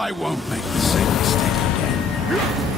I won't make the same mistake again.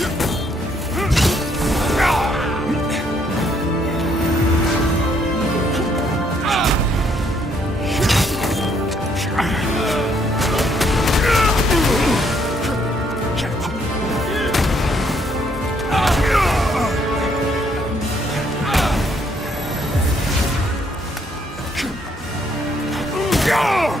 Look!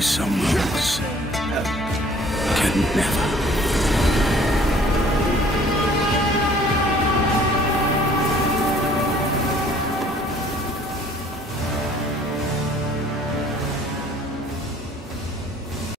someone else can never.